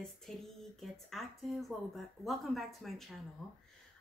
is Thiti Gets Active. Well, welcome back to my channel.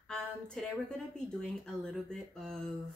Um, today we're gonna be doing a little bit of,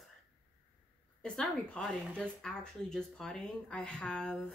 it's not repotting, just actually just potting. I have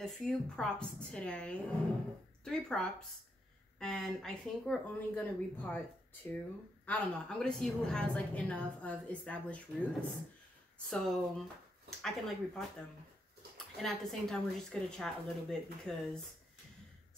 a few props today, three props, and I think we're only gonna repot two. I don't know. I'm gonna see who has like enough of established roots, so I can like repot them. And at the same time, we're just gonna chat a little bit because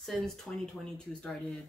since 2022 started,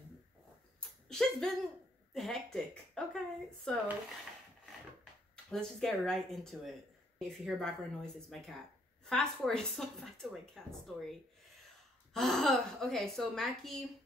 shit's been hectic. Okay, so let's just get right into it. If you hear background noise, it's my cat. Fast forward so back to my cat story. okay, so Mackie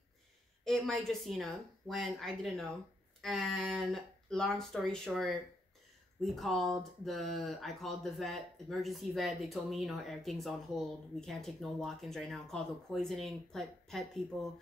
ate my Dracaena when I didn't know. And long story short, we called the i called the vet emergency vet. They told me you know everything's on hold. We can't take no walk-ins right now. Called the poisoning pet, pet people.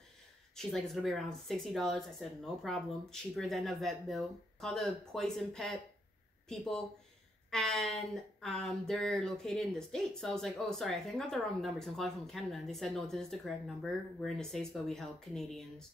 She's like it's gonna be around $60 i said no problem. Cheaper than a vet bill. Call the poison pet people. And um, they're located in the states. So i was like oh sorry i think i got the wrong number because i'm calling from canada. And they said no this is the correct number. We're in the states but we help canadians.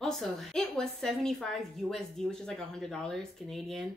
Also it was 75 usd which is like hundred dollars canadian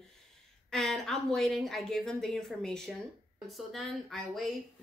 I'm waiting. I gave them the information. So then I wait.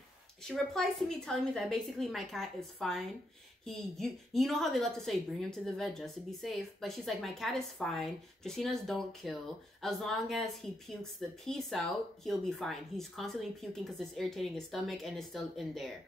She replies to me telling me that basically my cat is fine. He, you, you know how they love to say bring him to the vet just to be safe. But she's like, my cat is fine. Dracaenas don't kill. As long as he pukes the piece out, he'll be fine. He's constantly puking because it's irritating his stomach and it's still in there.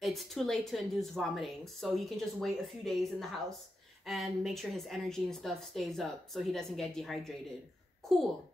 It's too late to induce vomiting. So you can just wait a few days in the house and make sure his energy and stuff stays up so he doesn't get dehydrated. Cool.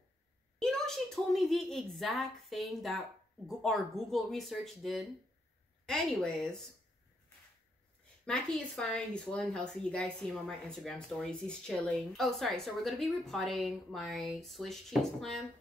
You know, she told me the exact thing that our Google research did. Anyways, Mackie is fine. He's full and healthy. You guys see him on my Instagram stories. He's chilling. Oh, sorry. So we're going to be repotting my Swiss cheese plant.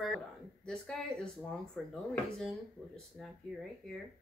Hold on. This guy is long for no reason. We'll just snap you right here.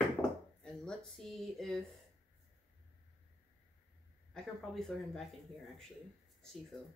And let's see if... I can probably throw him back in here, actually. See, Phil.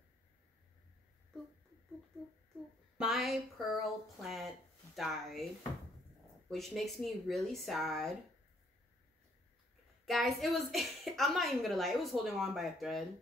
My pearl plant died, which makes me really sad. Guys, it was, I'm not even gonna lie, it was holding on by a thread.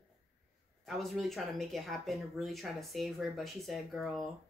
I was really trying to make it happen, really trying to save her, but she said, girl,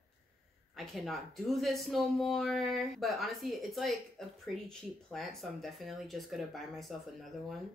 I cannot do this no more. But honestly, it's like a pretty cheap plant, so I'm definitely just gonna buy myself another one.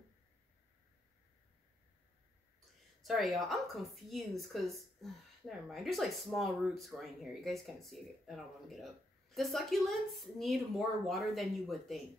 Sorry, y'all, I'm confused because Never mind. There's like small roots growing here. You guys can't see it. I don't want to get up. The succulents need more water than you would think.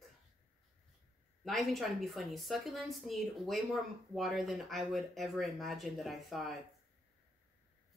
Not even trying to be funny. Succulents need way more water than I would ever imagine that I thought.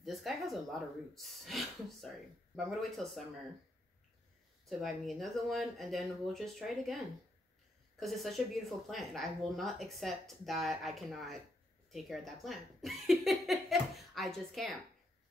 This guy has a lot of roots. Sorry. But I'm going to wait till summer to buy me another one. And then we'll just try it again. Because it's such a beautiful plant. I will not accept that I cannot take care of that plant. I just can't.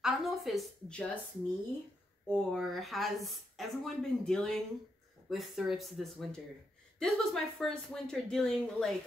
I don't know if it's just me or has everyone been dealing with thrips this winter. This was my first winter dealing like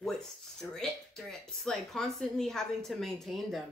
with thrip thrips, like constantly having to maintain them.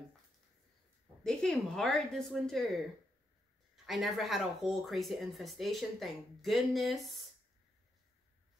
They came hard this winter. I never had a whole crazy infestation, thank goodness.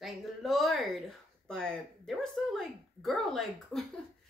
Thank the Lord. But they were still like, girl, like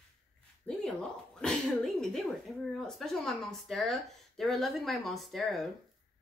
leave me alone. leave me. They were everywhere especially on my Monstera. They were loving my Monstera.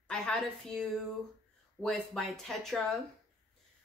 I had a few with my Tetra.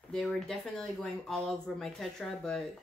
They were definitely going all over my Tetra, but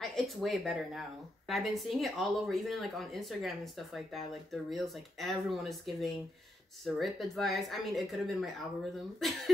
I, it's way better now. I've been seeing it all over, even like on Instagram and stuff like that. Like the reels, like everyone is giving thrip advice. I mean, it could have been my algorithm,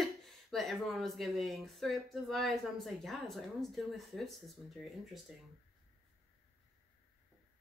but everyone was giving thrip advice. I was like, yeah, so everyone's dealing with thrips this winter. Interesting.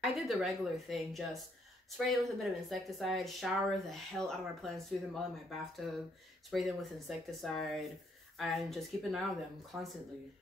I did the regular thing, just spray them with a bit of insecticide, shower the hell out of my plants, threw them all in my bathtub, spray them with insecticide, and just keep an eye on them constantly.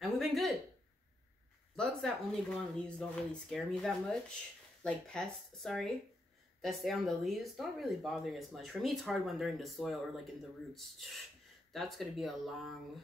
And we've been good. Bugs that only go on leaves don't really scare me that much. Like pests, sorry, that stay on the leaves don't really bother me as much. For me, it's hard when they're in the soil or like in the roots. That's to be a long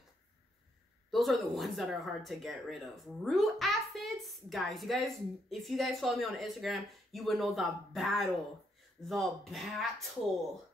those are the ones that are hard to get rid of. Root aphids, guys, you guys, if you guys follow me on Instagram, you would know the battle, the battle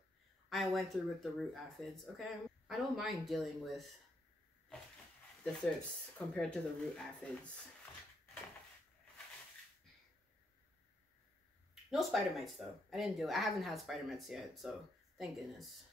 I went through with the root aphids, okay? I don't mind dealing with the thrips compared to the root aphids. No spider mites though. I didn't do it. I haven't had spider mites yet, so thank goodness.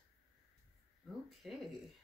Okay.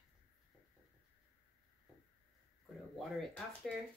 Gonna water it after.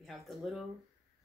We have the little,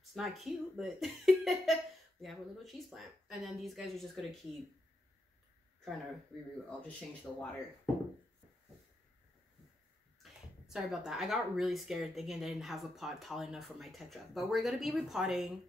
it's not cute, but we have a little cheese plant. And then these guys are just gonna keep trying to reroot. I'll just change the water. Sorry about that. I got really scared thinking they didn't have a pot tall enough for my tetra. But we're gonna be repotting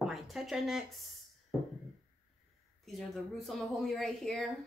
my tetra next. These are the roots on the homie right here.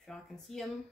If y'all can see them.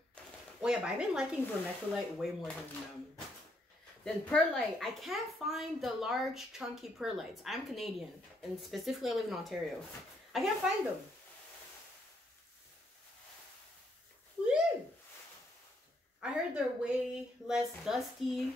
Oh yeah, but I've been liking vermiculite way more than um, than perlite. I can't find the large chunky perlites. I'm Canadian and specifically I live in Ontario. I can't find them. Woo! I heard they're way less dusty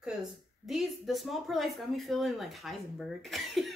because these the small perlites got me feeling like Heisenberg.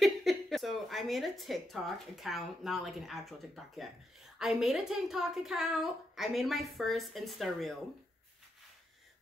so I made a TikTok account, not like an actual TikTok yet. I made a TikTok account. I made my first Insta reel.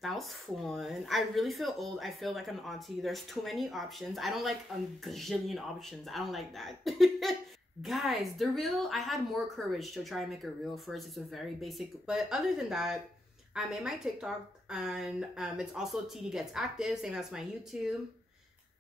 That was fun. I really feel old. I feel like an auntie. There's too many options. I don't like a gazillion options. I don't like that. Guys, the reel, I had more courage to try and make a reel first. It's a very basic, but other than that, I made my TikTok and um, it's also Thiti Gets Active, same as my YouTube.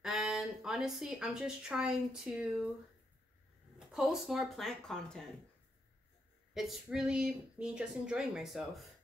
And honestly, I'm just trying to post more plant content. It's really me just enjoying myself,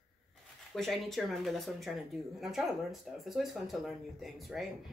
which I need to remember that's what I'm trying to do. And I'm trying to learn stuff. It's always fun to learn new things, right?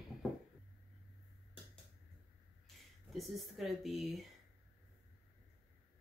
This is gonna be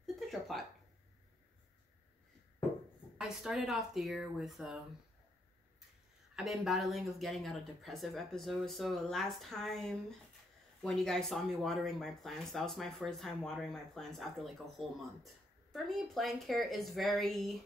the tetra pot. I started off the year with um I've been battling with getting out of depressive episodes. So last time when you guys saw me watering my plants, that was my first time watering my plants after like a whole month. For me, plant care is very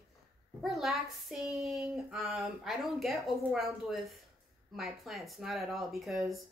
relaxing. Um, I don't get overwhelmed with my plants, not at all, because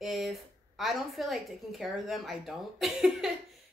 if I don't feel like taking care of them, I don't.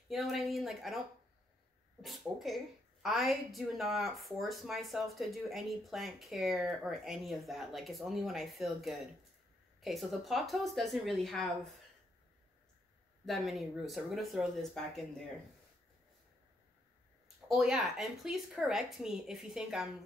you know what I mean? Like I don't okay. I do not force myself to do any plant care or any of that. Like it's only when I feel good. Okay, so the pothos doesn't really have that many roots. So we're going to throw this back in there. Oh yeah, and please correct me if you think I'm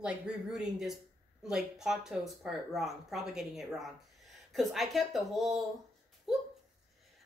like rerooting this like pothos part wrong, propagating it wrong. Cuz I kept the whole whoop,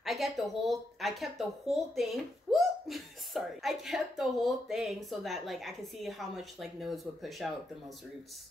I get the whole I kept the whole thing. Whoop, sorry. I kept the whole thing so that like I could see how much like nodes would push out the most roots.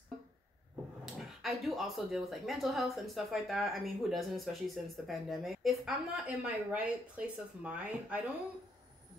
I do also deal with like mental health and stuff like that. I mean, who doesn't, especially since the pandemic. If I'm not in my right place of mind, I don't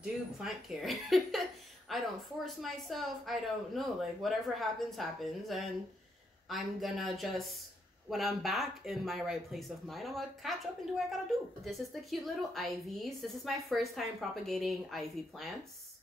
do plant care. I don't force myself. I don't know. Like whatever happens, happens. And I'm gonna just when I'm back in my right place of mind, I'm gonna catch up and do what I gotta do. This is the cute little ivies. This is my first time propagating ivy plants.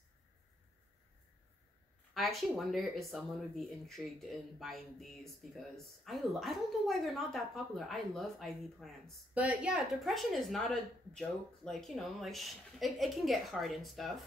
I actually wonder if someone would be intrigued in buying these because I, I don't know why they're not that popular. I love ivy plants. But yeah, depression is not a joke. Like, you know, like it, it can get hard and stuff.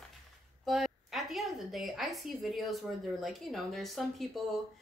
But at the end of the day, I see videos where they're like, you know, there's some people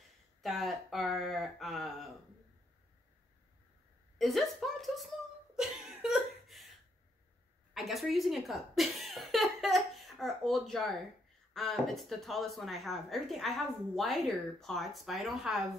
that are, um, is this pot too small? I guess we're using a cup. Our old jar. Um, it's the tallest one I have. Everything I have wider pots, but I don't have,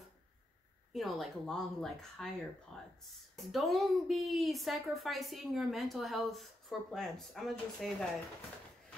you know, like long, like higher pots. Don't be sacrificing your mental health for plants. I'm gonna just say that.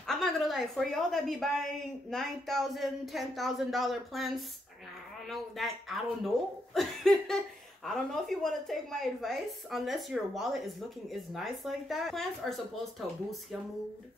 I'm not gonna lie, for y'all that be buying nine thousand, ten thousand dollar plants, I don't know that I don't know. I don't know if you want to take my advice unless your wallet is looking is nice like that. Plants are supposed to boost your mood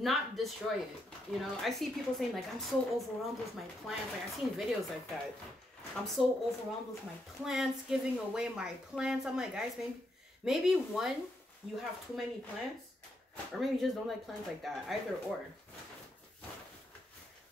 not destroy it. You know, I see people saying like, I'm so overwhelmed with my plants. Like I've seen videos like that. I'm so overwhelmed with my plants, giving away my plants. I'm like, guys, maybe, maybe one, you have too many plants, or maybe you just don't like plants like that. Either or.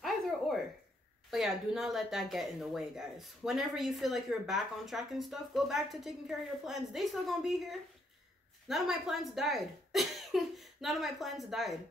Either or. But yeah, do not let that get in the way, guys. Whenever you feel like you're back on track and stuff, go back to taking care of your plants. They still gonna be here. None of my plants died. None of my plants died.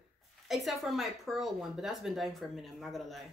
except for my pearl one, but that's been dying for a minute. I'm not gonna lie.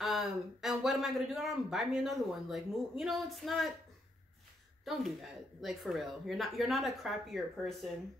Um, and what am I gonna do? I'm gonna buy me another one. Like, move. You know, it's not. Don't do that. Like for real, you're not. You're not a crappier person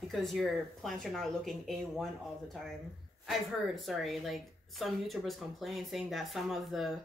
because your plants are not looking a1 all the time. I've heard, sorry, like some YouTubers complain saying that some of the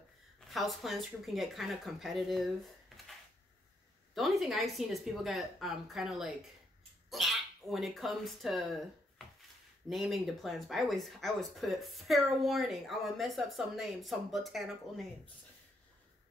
house plants group can get kind of competitive. The only thing I've seen is people get um kind of like when it comes to naming the plants. But I always I always put fair warning. I'm gonna mess up some names, some botanical names.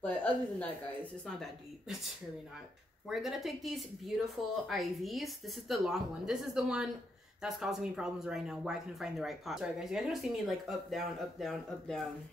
But other than that, guys, it's not that deep. It's really not. We're gonna take these beautiful ivies. This is the long one. This is the one that's causing me problems right now. Why I can't find the right pot. Sorry, guys. You guys gonna see me like up, down, up, down, up, down.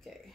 Okay.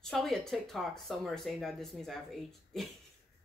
It's probably a TikTok somewhere saying that this means I have HD.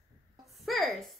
First,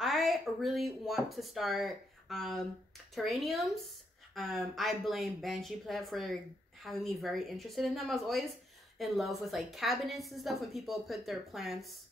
I really want to start um, terrariums. Um, I blame Banshee Plant for having me very interested in them. I was always in love with like cabinets and stuff when people put their plants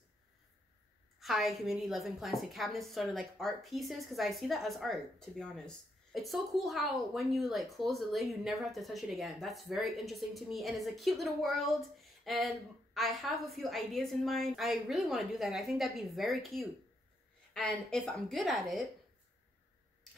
high humidity loving plants and cabinets sort of like art pieces because I see that as art to be honest. It's so cool how when you like close the lid you never have to touch it again. That's very interesting to me and it's a cute little world and I have a few ideas in mind. I really want to do that. I think that'd be very cute. And if I'm good at it,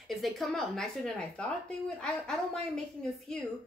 if they come out nicer than I thought they would, I, I don't mind making a few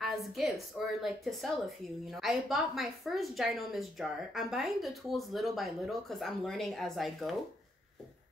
as gifts or like to sell a few, you know. I bought my first ginormous jar. I'm buying the tools little by little because I'm learning as I go.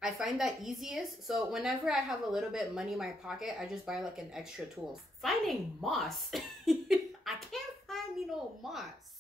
I find that easiest. So whenever I have a little bit of money in my pocket, I just buy like an extra tool. Finding moss. I can't find me no moss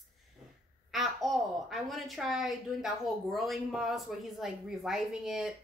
at all. I want to try doing that whole growing moss where he's like reviving it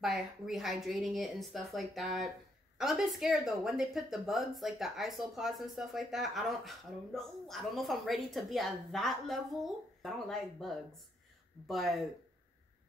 by rehydrating it and stuff like that. I'm a bit scared though when they put the bugs like the isopods and stuff like that. I don't I don't know. I don't know if I'm ready to be at that level. I don't like bugs. But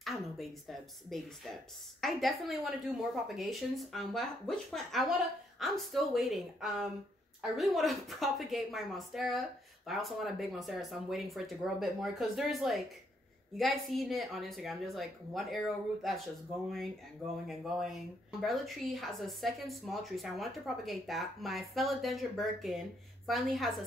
I don't know, baby steps, baby steps. I definitely want to do more propagations. Um which plant I want to I'm still waiting. Um I really want to propagate my monstera, but I also want a big monstera, so I'm waiting for it to grow a bit more cuz there's like you guys seen it on Instagram. There's like one arrow root that's just going and going and going. Umbrella tree has a second small tree, so I want to propagate that. My philodendron Birkin finally has a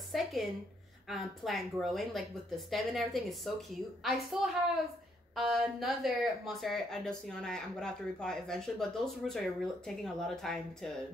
second um, plant growing, like with the stem and everything. is so cute. I still have another Monstera Endocyanite I'm gonna have to repot eventually, but those roots are really taking a lot of time to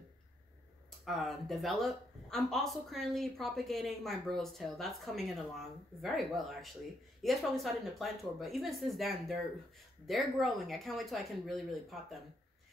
um, develop. I'm also currently propagating my burro's tail. That's coming in along very well, actually. You guys probably saw it in the plant tour, but even since then, they're they're growing. I can't wait till I can really, really pot them.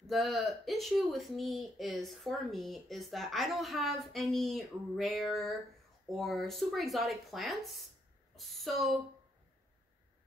The issue with me is, for me, is that I don't have any rare or super exotic plants. So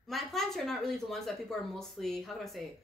my plants are not really the ones that people are mostly, how do I say,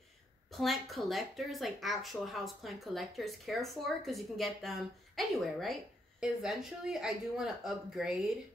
plant collectors, like actual house plant collectors care for because you can get them anywhere, right? Eventually, I do want to upgrade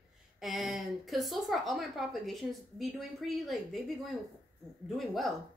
and because so far all my propagations be doing pretty like they be going doing well.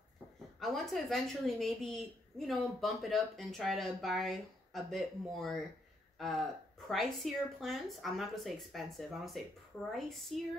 I want to eventually maybe you know bump it up and try to buy a bit more uh pricier plants. I'm not gonna say expensive. I to say pricier,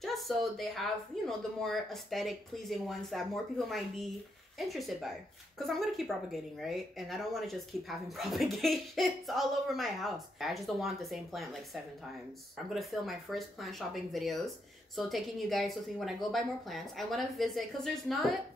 just so they have you know the more aesthetic pleasing ones that more people might be interested by. Because i'm gonna keep propagating right? And i don't want to just keep having propagations all over my house. I just don't want the same plant like seven times. I'm gonna film my first plant shopping videos. So taking you guys with me when i go buy more plants i want to visit because there's not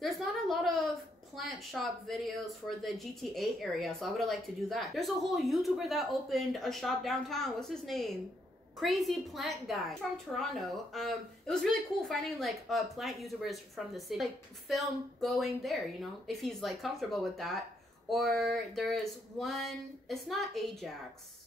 there's not a lot of plant shop videos for the gta area so i would have liked to do that. There's a whole youtuber that opened a shop downtown. What's his name crazy plant guy from Toronto. Um, it was really cool finding like uh, plant YouTubers from the city, like film going there. You know, if he's like comfortable with that. Or there's one. It's not Ajax.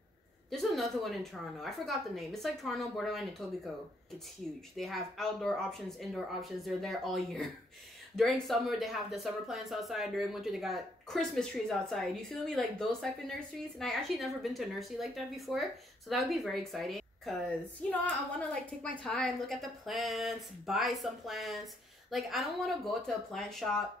There's another one in Toronto. I forgot the name. It's like Toronto, Borderline, and Etobicoke. It's huge. They have outdoor options, indoor options. They're there all year. during summer they have the summer plants outside. During winter they got christmas trees outside. You feel me? Like those type of nurseries. And i actually never been to a nursery like that before. So that would be very exciting. Because you know i want to like take my time look at the plants buy some plants. Like i don't want to go to a plant shop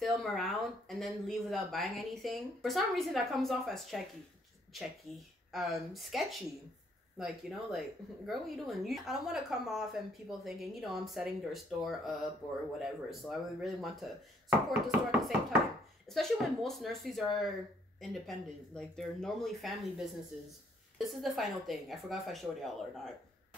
film around and then leave without buying anything. For some reason that comes off as checky checky um sketchy like, you know, like, girl, what you doing? You, I don't want to come off and people thinking, you know, I'm setting their store up or whatever. So I would really want to support the store at the same time. Especially when most nurseries are independent. Like they're normally family businesses. This is the final thing. I forgot if I showed y'all or not.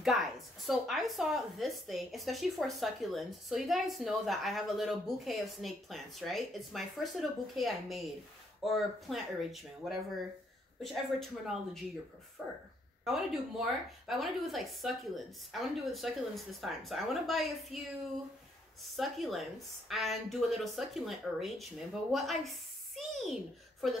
Guys, so I saw this thing, especially for succulents. So you guys know that I have a little bouquet of snake plants, right? It's my first little bouquet I made. Or plant arrangement, whatever, whichever terminology you prefer. I want to do more, but I want to do with like succulents. I want to do with succulents this time. So I want to buy a few succulents and do a little succulent arrangement. But what I've seen for the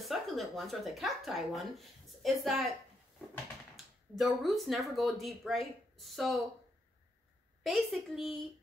succulent ones or the cacti one is that the roots never go deep, right? So basically,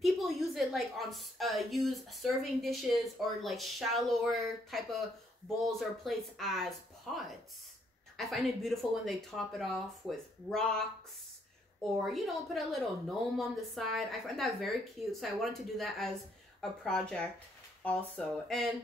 people use it like on uh, use serving dishes or like shallower type of bowls or plates as pots. I find it beautiful when they top it off with rocks or, you know, put a little gnome on the side. I find that very cute. So I wanted to do that as a project also. And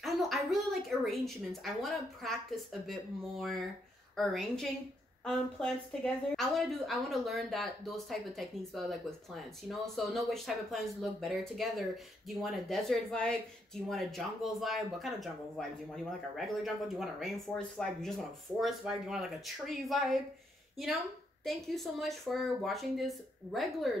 I don't know, I really like arrangements. I want to practice a bit more arranging um plants together. I want to do i want to learn that those type of techniques but like with plants you know? So know which type of plants look better together. Do you want a desert vibe? Do you want a jungle vibe? What kind of jungle vibe? Do you want do you want like a regular jungle? Do you want a rainforest vibe? You just want a forest vibe? Do you want like a tree vibe? You know? Thank you so much for watching this regular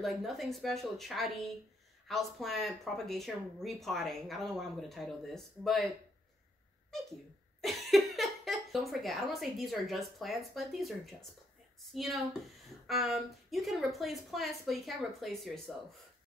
like nothing special chatty houseplant propagation repotting. I don't know why i'm going to title this but thank you Don't forget, I don't want to say these are just plants, but these are just plants. You know, um, you can replace plants, but you can't replace yourself.